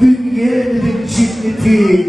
Dünyemizin şiddeti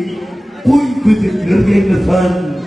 Uykudur kırgınlısan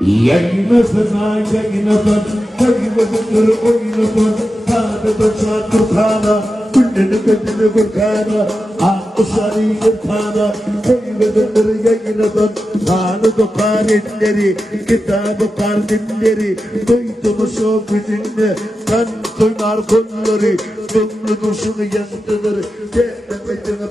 Yanmasın ağaca inasan Kaymasındır oynasan Sağda taşa kurtana Gündeni bedini kurtana Akuşarı kurtana Kaymasındır yayınasan Sağını dokar etleri Kitabı kardinleri Duydum şu gücünü Kanlı koynar kolları Dumlu durşunu yandıdır Cehennemetine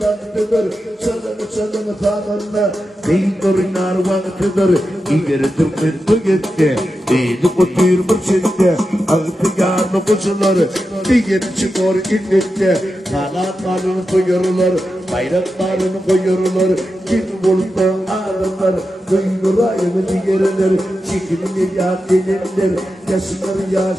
baktıdır Çalını çalını tanrına Beynorinar vaktıdır İleri tırmıntı gitti İyiydi kutuyor mırçinde Altı yarlı koşuları Bir yeri çıkıyor illette Kanatlarını koyuyorlar Bayraklarını koyuyorlar Kim buluttan ağrılar Duyulur ayını diğerler Çekilir ya gelinler Yaşınlar yaş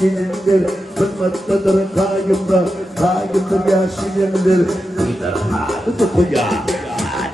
gelinler Kırmaktadır kayımda Kayımdır yaş gelinler Kıylar ağrı koya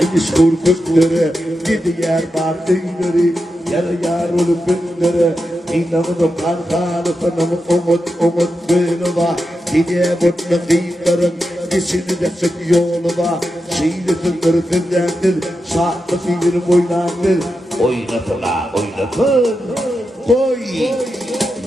Deniz korkutları Gidi yer var duyları Yarı yar olup günleri İnanın kankanı sanımı umut umut gönüla Gidiye mutlu kıyımların Dişini de sık yoluna Şeyli sındır sınderdir Sahte sihir oynandır Oynatın ha oynatın. Koy.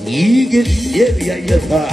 Yiğit yer yayatan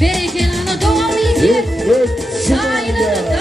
Berekenanı doğamayacak. Evet, Şairler,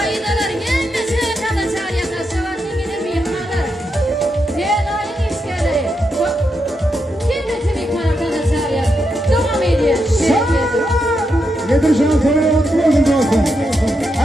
Gedircan kameraya bakmıyorsun dostum.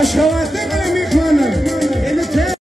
Aşka vaatler mi mikmanı?